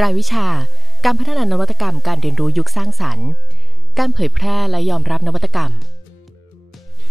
รายวิชา การพัฒนานวัตกรรม การเรียนรู้ยุคสร้างสรรค์ การเผยแพร่และยอมรับนวัตกรรม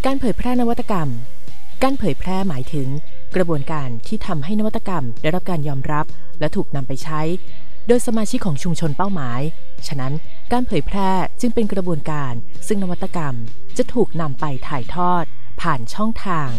การเผยแพร่นวัตกรรม การเผยแพร่หมายถึง กระบวนการที่ทำให้นวัตกรรม ได้รับการยอมรับ และถูกนำไปใช้ โดยสมาชิกของชุมชนเป้าหมาย ฉะนั้นการเผยแพร่จึงเป็นกระบวนการ ซึ่งนวัตกรรมจะถูกนำไปถ่ายทอด ผ่านช่องทาง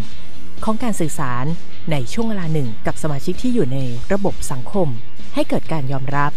ของการสื่อสาร ในช่วงเวลาหนึ่งกับสมาชิกที่อยู่ในระบบสังคม ให้เกิดการยอมรับ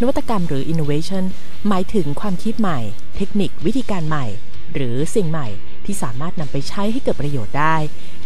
นวัตกรรมหรือ innovation หมายถึงความคิดใหม่ เทคนิควิธีการใหม่ หรือสิ่งใหม่ที่สามารถนำไปใช้ให้เกิดประโยชน์ได้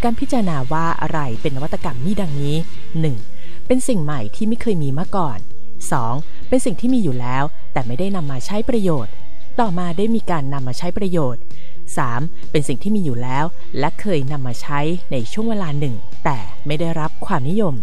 การพิจารณาว่าอะไรเป็นนวัตกรรมมีดังนี้ 1. เป็นสิ่งใหม่ที่ไม่เคยมีมาก่อน 2. เป็นสิ่งที่มีอยู่แล้ว แต่ไม่ได้นำมาใช้ประโยชน์ ต่อมาได้มีการนำมาใช้ประโยชน์ 3. เป็นสิ่งที่มีอยู่แล้ว และเคยนำมาใช้ในช่วงเวลาหนึ่ง แต่ไม่ได้รับความนิยม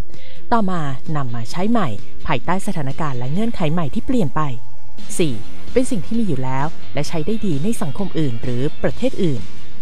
ต่อมานำมาใช้ใหม่ ภายใต้สถานการณ์และเงื่อนไขใหม่ที่เปลี่ยนไป 4. เป็นสิ่งที่มีอยู่แล้ว และใช้ได้ดีในสังคมอื่น หรือประเทศอื่น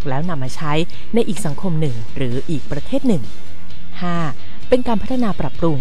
แล้วนำมาใช้ในอีกสังคมหนึ่ง หรืออีกประเทศหนึ่ง 5. เป็นการพัฒนาปรับปรุง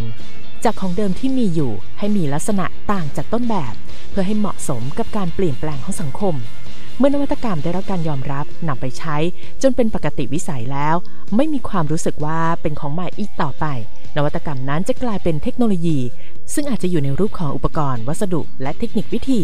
จากของเดิมที่มีอยู่ให้มีลักษณะต่างจากต้นแบบ เพื่อให้เหมาะสมกับการเปลี่ยนแปลงของสังคม เมื่อนวัตกรรมได้รับการยอมรับนำไปใช้ จนเป็นปกติวิสัยแล้ว ไม่มีความรู้สึกว่าเป็นของใหม่อีกต่อไป นวัตกรรมนั้นจะกลายเป็นเทคโนโลยี ซึ่งอาจจะอยู่ในรูปของอุปกรณ์ วัสดุ และเทคนิควิธี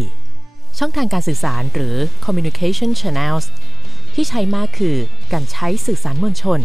ช่องทางการสื่อสารหรือ communication channels ที่ใช้มากคือการใช้สื่อสารมวลชน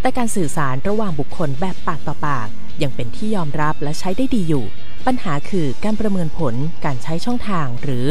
แต่การสื่อสารระหว่างบุคคลแบบปากต่อปาก ยังเป็นที่ยอมรับและใช้ได้ดีอยู่ ปัญหาคือการประเมินผลการใช้ช่องทางหรือ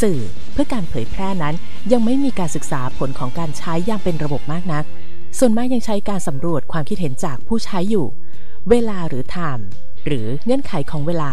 สื่อเพื่อการเผยแพร่นั้น ยังไม่มีการศึกษาผลของการใช้อย่างเป็นระบบมากนัก ส่วนมากยังใช้การสำรวจความคิดเห็นจากผู้ใช้อยู่ เวลาหรือ time หรือเงื่อนไขของเวลา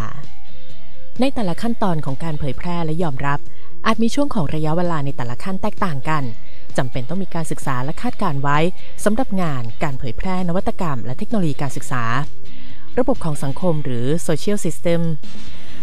ในแต่ละขั้นตอนของการเผยแพร่และยอมรับอาจมีช่วงของระยะเวลาในแต่ละขั้นแตกต่างกัน จำเป็นต้องมีการศึกษาและคาดการไว้สำหรับงานการเผยแพร่นวัตกรรม และเทคโนโลยีการศึกษา ระบบของสังคมหรือ social system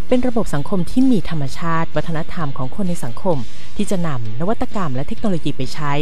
เป็นระบบสังคมที่มีธรรมชาติ วัฒนธรรมของคนในสังคม ที่จะนำนวัตกรรมและเทคโนโลยีไปใช้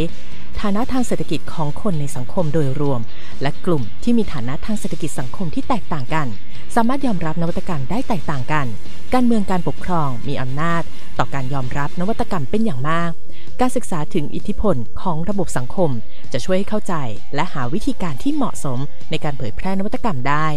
ฐานะทางเศรษฐกิจของคนในสังคมโดยรวม และกลุ่มที่มีฐานะทางเศรษฐกิจสังคมที่แตกต่างกัน สามารถยอมรับนวัตกรรมได้แตกต่างกัน การเมืองการปกครองมีอำนาจ ต่อการยอมรับนวัตกรรมเป็นอย่างมาก การศึกษาถึงอิทธิพลของระบบสังคม จะช่วยให้เข้าใจและหาวิธีการที่เหมาะสมในการเผยแพร่นวัตกรรมได้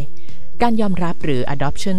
การยอมรับหรือ adoption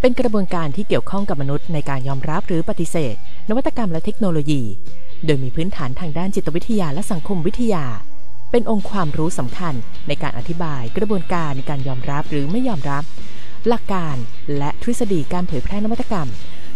เป็นกระบวนการที่เกี่ยวข้องกับมนุษย์ในการยอมรับหรือปฏิเสธ นวัตกรรมและเทคโนโลยี โดยมีพื้นฐานทางด้านจิตวิทยาและสังคมวิทยา เป็นองค์ความรู้สำคัญในการอธิบายกระบวนการในการยอมรับหรือไม่ยอมรับ หลักการและทฤษฎีการเผยแพร่นวัตกรรม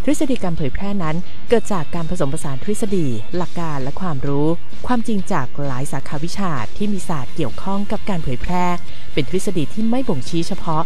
ทฤษฎีการเผยแพร่นั้นเกิดจากการผสมผสานทฤษฎี หลักการและความรู้ ความจริงจากหลายสาขาวิชาที่มีศาสตร์เกี่ยวข้องกับการเผยแพร่ เป็นทฤษฎีที่ไม่บ่งชี้เฉพาะ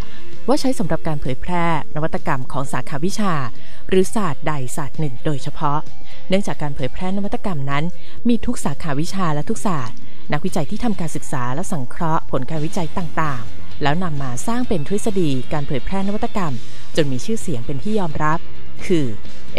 ว่าใช้สำหรับการเผยแพร่ นวัตกรรมของสาขาวิชา หรือศาสตร์ใดศาสตร์หนึ่ง โดยเฉพาะ เนื่องจากการเผยแพร่นวัตกรรมนั้น มีทุกสาขาวิชาและทุกศาสตร์ นักวิจัยที่ทำการศึกษาและสังเคราะห์ผลการวิจัยต่างๆ แล้วนำมาสร้างเป็นทฤษฎีการเผยแพร่นวัตกรรม จนมีชื่อเสียงเป็นที่ยอมรับ คือ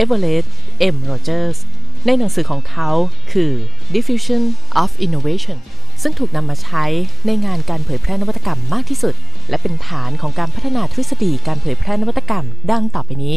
Everett M. Rogers ในหนังสือของเขาคือ Diffusion of Innovation ซึ่งถูกนำมาใช้ในงานการเผยแพร่นวัตกรรมมากที่สุด และเป็นฐานของการพัฒนาทฤษฎีการเผยแพร่นวัตกรรม ดังต่อไปนี้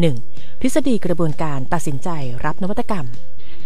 1. ทฤษฎีกระบวนการตัดสินใจรับนวัตกรรม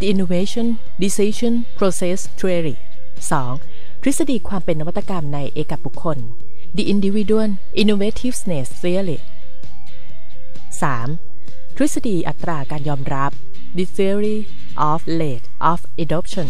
The Innovation Decision Process Theory 2. ทฤษฎีความเป็นนวัตกรรมในเอกบุคคล The Individual Innovativeness Theory 3. ทฤษฎีอัตราการยอมรับ The Theory of Rate of Adoption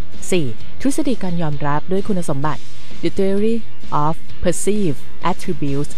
4. ทฤษฎีการยอมรับด้วยคุณสมบัติ The Theory of Perceived Attributes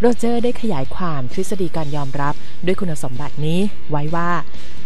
โรเจอร์ได้ขยายความทฤษฎีการยอมรับด้วยคุณสมบัตินี้ไว้ว่า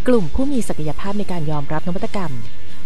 กลุ่มผู้มีศักยภาพในการยอมรับนวัตกรรม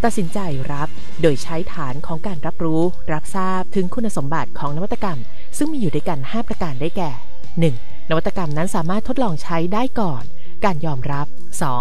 ตัดสินใจรับโดยใช้ฐานของการรับรู้ รับทราบถึงคุณสมบัติของนวัตกรรม ซึ่งมีอยู่ด้วยกัน 5 ประการได้แก่ 1. นวัตกรรมนั้นสามารถทดลองใช้ได้ก่อน การยอมรับ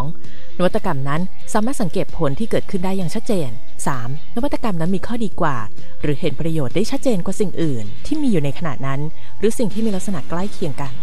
2. นวัตกรรมนั้นสามารถสังเกตผลที่เกิดขึ้นได้อย่างชัดเจน 3. นวัตกรรมนั้นมีข้อดีกว่า หรือเห็นประโยชน์ได้ชัดเจนกว่าสิ่งอื่น ที่มีอยู่ในขณะนั้น หรือสิ่งที่มีลักษณะใกล้เคียงกัน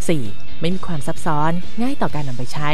4. ไม่มีความซับซ้อน ง่ายต่อการนำไปใช้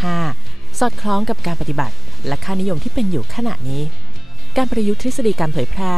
5. สอดคล้องกับการปฏิบัติ และค่านิยมที่เป็นอยู่ขณะนี้ การประยุกต์ทฤษฎีการเผยแพร่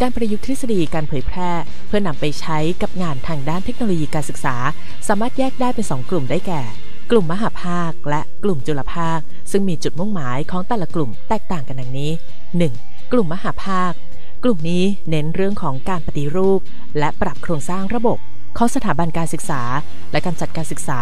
การประยุกต์ทฤษฎีการเผยแพร่ เพื่อนำไปใช้กับงานทางด้านเทคโนโลยีการศึกษา สามารถแยกได้เป็น 2 กลุ่มได้แก่ กลุ่มมหาภาค และกลุ่มจุลภาค ซึ่งมีจุดมุ่งหมายของแต่ละกลุ่มแตกต่างกันดังนี้ 1. กลุ่มมหาภาค กลุ่มนี้เน้นเรื่องของการปฏิรูป และปรับโครงสร้างระบบของสถาบันการศึกษา และการจัดการศึกษา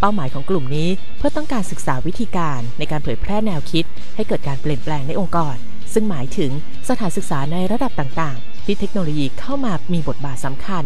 เป้าหมายของกลุ่มนี้เพื่อต้องการศึกษาวิธีการในการเผยแพร่แนวคิด ให้เกิดการเปลี่ยนแปลงในองค์กร ซึ่งหมายถึงสถานศึกษาในระดับต่างๆ ที่เทคโนโลยีเข้ามามีบทบาทสำคัญ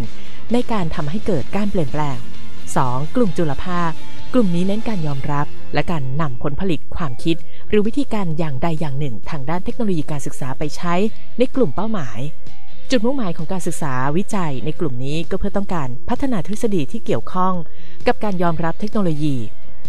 ในการทำให้เกิดการเปลี่ยนแปลง 2. กลุ่มจุลภาค กลุ่มนี้เน้นการยอมรับ และการนำผลผลิตความคิด หรือวิธีการอย่างใดอย่างหนึ่ง ทางด้านเทคโนโลยีการศึกษาไปใช้ ในกลุ่มเป้าหมาย จุดมุ่งหมายของการศึกษาวิจัยในกลุ่มนี้ก็เพื่อต้องการพัฒนาทฤษฎีที่เกี่ยวข้อง กับการยอมรับเทคโนโลยี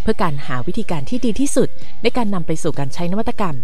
เพื่อการหาวิธีการที่ดีที่สุด ในการนำไปสู่การใช้นวัตกรรม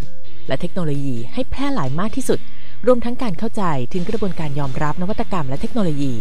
และเทคโนโลยีให้แพร่หลายมากที่สุด รวมทั้งการเข้าใจถึงกระบวนการยอมรับนวัตกรรมและเทคโนโลยี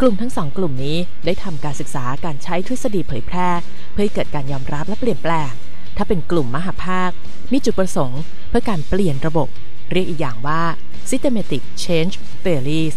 กลุ่มทั้งสองกลุ่มนี้ได้ทำการศึกษาการใช้ทฤษฎีเผยแพร่ เพื่อให้เกิดการยอมรับและเปลี่ยนแปลง ถ้าเป็นกลุ่มมหาภาค มีจุดประสงค์ เพื่อการเปลี่ยนระบบ เรียกอีกอย่างว่า systematic change theories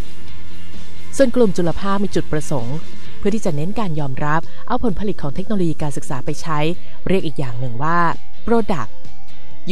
ส่วนกลุ่มจุลภาคมีจุดประสงค์ เพื่อที่จะเน้นการยอมรับ เอาผลผลิตของเทคโนโลยีการศึกษาไปใช้ เรียกอีกอย่างหนึ่งว่า product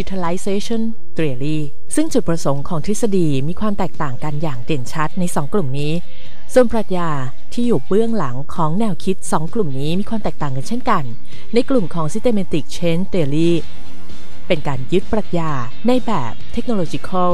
utilization theory ซึ่งจุดประสงค์ของทฤษฎีมีความแตกต่างกันอย่างเด่นชัดใน 2 กลุ่มนี้ ส่วนปรัชญาที่อยู่เบื้องหลังของแนวคิด 2 กลุ่มนี้มีความแตกต่างกันเช่นกัน ในกลุ่มของ systematic change theory เป็นการยึดปรัชญาในแบบ technological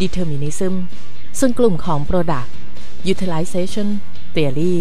determinism ส่วนกลุ่มของ product utilization theory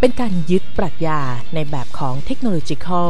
เป็นการยึดปรัชญาในแบบของ technological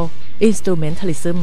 instrumentalism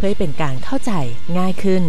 พื่อให้เป็นการเข้าใจง่ายขึ้น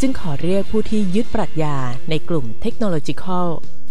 จึงขอเรียกผู้ที่ยึดปรัชญาในกลุ่ม technological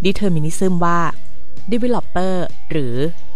determinism ว่า developer หรือ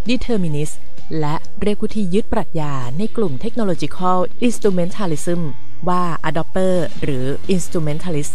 determinist และเรียกผู้ที่ยึดปรัชญาในกลุ่ม technological instrumentalism ว่า adopter หรือ instrumentalist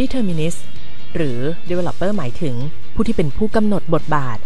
determinist หรือ developer หมายถึงผู้ที่เป็นผู้กำหนดบทบาท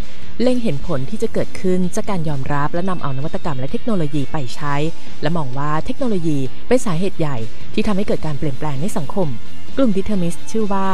เล็งเห็นผลที่จะเกิดขึ้นจากการยอมรับและนำเอานวัตกรรมและเทคโนโลยีไปใช้ และมองว่าเทคโนโลยีเป็นสาเหตุใหญ่ที่ทำให้เกิดการเปลี่ยนแปลงในสังคม กลุ่ม determinist ชื่อว่า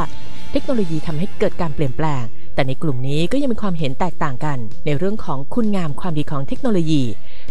เทคโนโลยีทำให้เกิดการเปลี่ยนแปลง แต่ในกลุ่มนี้ก็ยังมีความเห็นแตกต่างกัน ในเรื่องของคุณงามความดีของเทคโนโลยี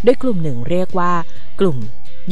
โดยกลุ่มหนึ่งเรียกว่า กลุ่ม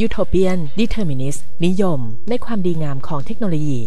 Utopian Determinist นิสนิยม ในความดีงามของเทคโนโลยี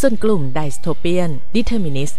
ส่วนกลุ่ม Dystopian Determinist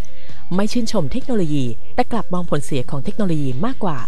ไม่ชื่นชมเทคโนโลยี แต่กลับมองผลเสียของเทคโนโลยีมากกว่า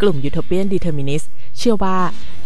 กลุ่ม Utopian Determinist เชื่อว่า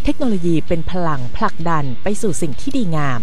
เทคโนโลยีเป็นพลังผลักดันไปสู่สิ่งที่ดีงาม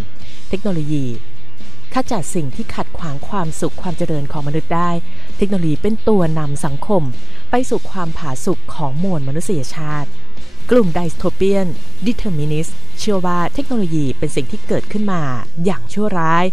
เทคโนโลยีขจัดสิ่งที่ขัดขวางความสุขความเจริญของมนุษย์ได้ เทคโนโลยีเป็นตัวนำสังคม ไปสู่ความผาสุกของมวลมนุษยชาติ กลุ่ม Dystopian Determinist เชื่อว่าเทคโนโลยีเป็นสิ่งที่เกิดขึ้นมาอย่างชั่วร้าย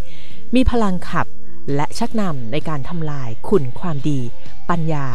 มีพลังขับ และชักนำในการทำลายคุณความดี ปัญญา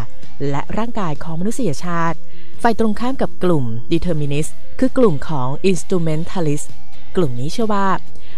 และร่างกายของมนุษยชาติ ฝ่ายตรงข้ามกับกลุ่ม Determinist คือกลุ่มของ Instrumentalist กลุ่มนี้เชื่อว่า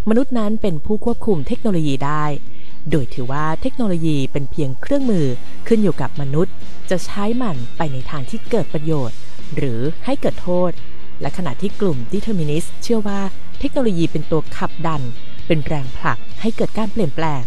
มนุษย์นั้นเป็นผู้ควบคุมเทคโนโลยีได้ โดยถือว่าเทคโนโลยีเป็นเพียงเครื่องมือขึ้นอยู่กับมนุษย์ จะใช้มันไปในทางที่เกิดประโยชน์ หรือให้เกิดโทษ และขณะที่กลุ่ม Determinist เชื่อว่าเทคโนโลยีเป็นตัวขับดัน เป็นแรงผลักให้เกิดการเปลี่ยนแปลง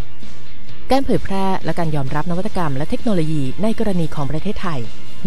การเผยแพร่และการยอมรับนวัตกรรมและเทคโนโลยีในกรณีของประเทศไทย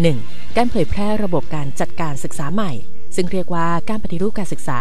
1. การเผยแพร่ระบบการจัดการศึกษาใหม่ ซึ่งเรียกว่าการปฏิรูปการศึกษา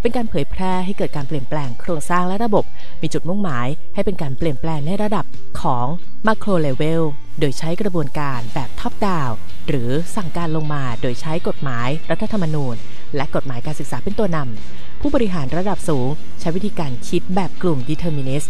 เป็นการเผยแพร่ให้เกิดการเปลี่ยนแปลงโครงสร้างและระบบ มีจุดมุ่งหมายให้เป็นการเปลี่ยนแปลงในระดับของมาโครเลเวลโดยใช้กระบวนการแบบท็อปดาวหรือสั่งการลงมาโดยใช้กฎหมายรัฐธรรมนูญ และกฎหมายการศึกษาเป็นตัวนำผู้บริหารระดับสูง ใช้วิธีการคิดแบบกลุ่ม determinist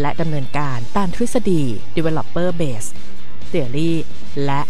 และดำเนินการตามทฤษฎี developer base theory และ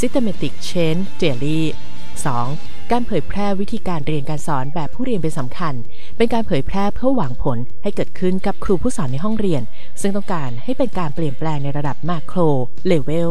systematic change theory 2. การเผยแพร่วิธีการเรียนการสอนแบบผู้เรียนเป็นสำคัญ เป็นการเผยแพร่เพื่อหวังผลให้เกิดขึ้นกับครูผู้สอนในห้องเรียน ซึ่งต้องการให้เป็นการเปลี่ยนแปลงในระดับมาโครเลเวล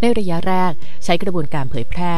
ในระยะแรกใช้กระบวนการเผยแพร่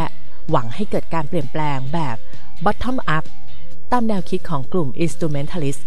หวังให้เกิดการเปลี่ยนแปลงแบบ bottom up ตามแนวคิดของกลุ่ม instrumentalist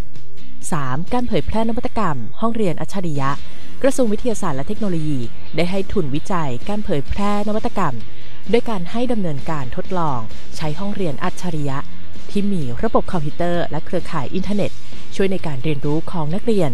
3. การเผยแพร่นวัตกรรม ห้องเรียนอัจฉริยะ กระทรวงวิทยาศาสตร์และเทคโนโลยี ได้ให้ทุนวิจัย การเผยแพร่นวัตกรรมด้วยการให้ดำเนินการทดลอง ใช้ห้องเรียนอัจฉริยะ ที่มีระบบคอมพิวเตอร์ และเครือข่ายอินเทอร์เน็ต ช่วยในการเรียนรู้ของนักเรียน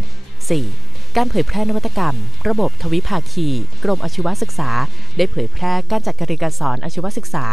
4. การเผยแพร่นวัตกรรม ระบบทวิภาคี กรมอาชีวศึกษา ได้เผยแพร่การจัดการเรียนการสอนอาชีวศึกษา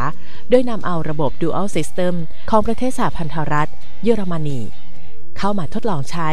โดยนำเอาระบบ Dual System ของประเทศสหพันธรัฐ เยอรมนี เข้ามาทดลองใช้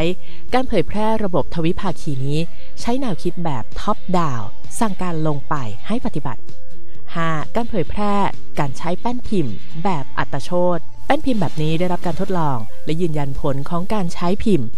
การเผยแพร่ระบบทวิภาคีนี้ ใช้แนวคิดแบบท็อปดาวสั่งการลงไปให้ปฏิบัติ 5. การเผยแพร่การใช้แป้นพิมพ์ แบบอัตโชตแป้นพิมพ์แบบนี้ได้รับการทดลอง และยืนยันผลของการใช้พิมพ์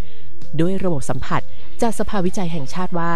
ด้วยระบบสัมผัส จากสภาวิจัยแห่งชาติว่า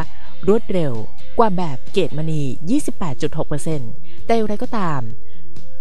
รวดเร็วกว่าแบบเกตมณี 28.6%แต่อย่างไรก็ตาม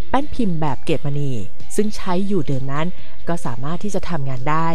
แป้นพิมพ์แบบเกตมณี ซึ่งใช้อยู่เดิมนั้น ก็สามารถที่จะทำงานได้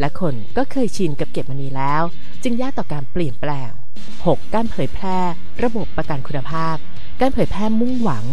และคนก็เคยชินกับเกตมณีแล้ว จึงยากต่อการเปลี่ยนแปลง 6. การเผยแพร่ ระบบประกันคุณภาพ การเผยแพร่มุ่งหวัง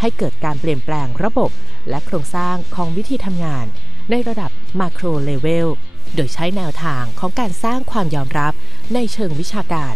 ให้เกิดการเปลี่ยนแปลงระบบ และโครงสร้างของวิธีทำงาน ในระดับมาโครเลเวลโดยใช้แนวทางของการสร้างความยอมรับในเชิงวิชาการ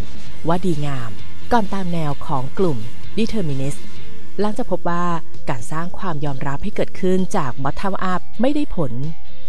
ว่าดีงาม ก่อนตามแนวของกลุ่ม Determinist หลังจากพบว่าการสร้างความยอมรับให้เกิดขึ้นจาก Bottom Up ไม่ได้ผล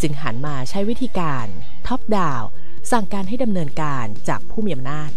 จึงหันมาใช้วิธีการ Top Down สั่งการให้ดำเนินการจากผู้มีอำนาจ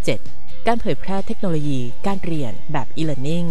7. การเผยแพร่เทคโนโลยีการเรียนแบบ e-learning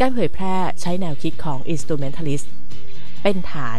การเผยแพร่ใช้แนวคิดของ instrumentalist เป็นฐาน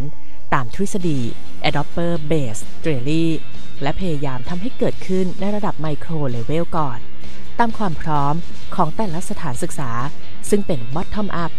ตามทฤษฎี adopter based theory และพยายามทำให้เกิดขึ้นในระดับไมโครเลเวลก่อน ตามความพร้อมของแต่ละสถานศึกษา ซึ่งเป็น bottom up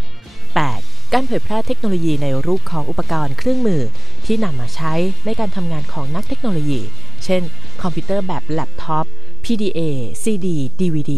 การเผยแพร่เทคโนโลยีในรูปของอุปกรณ์เครื่องมือ ที่นำมาใช้ในการทำงานของนักเทคโนโลยี เช่น คอมพิวเตอร์แบบแล็ปท็อป PDA CD DVD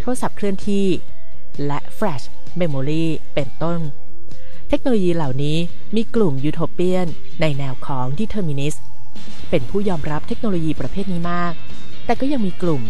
โทรศัพท์เคลื่อนที่ และ Flash Memory เป็นต้น เทคโนโลยีเหล่านี้มีกลุ่มยูโทเปียน ในแนวของ Determinist เป็นผู้ยอมรับเทคโนโลยีประเภทนี้มาก แต่ก็ยังมีกลุ่ม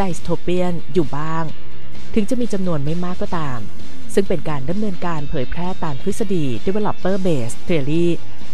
Dystopian อยู่บ้าง ถึงจะมีจำนวนไม่มากก็ตาม ซึ่งเป็นการดำเนินการเผยแพร่ตามทฤษฎี Developer Based Theory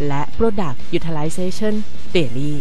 และ Product Utilization Theory